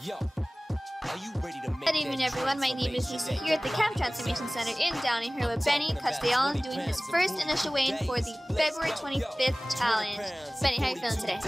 Good evening everyone, my name is Lisa here at the Camp Transformation Center in Downey here with Benny Castellon doing his first initial weigh-in for the February 25th challenge. Benny, how you feeling today?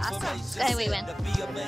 Awesome. Go ahead, weigh in.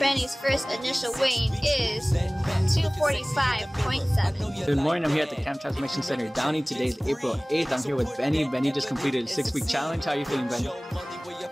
Benny's first initial weigh-in is 245.7. Good morning, I'm here at the Camp Transformation Center Downey. Today is April 8th. I'm here with Benny. Benny just completed a six week challenge. How are you feeling, Benny?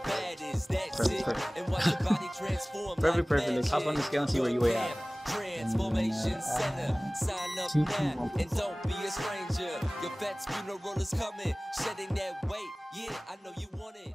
Perfect, perfect. perfect, perfect. Hop on the scale and see where you weigh at. Transformation Center. Sign up mm-hmm. now and don't be a stranger. Your vet's funeral is coming, shedding that weight. Yeah, I know you want it.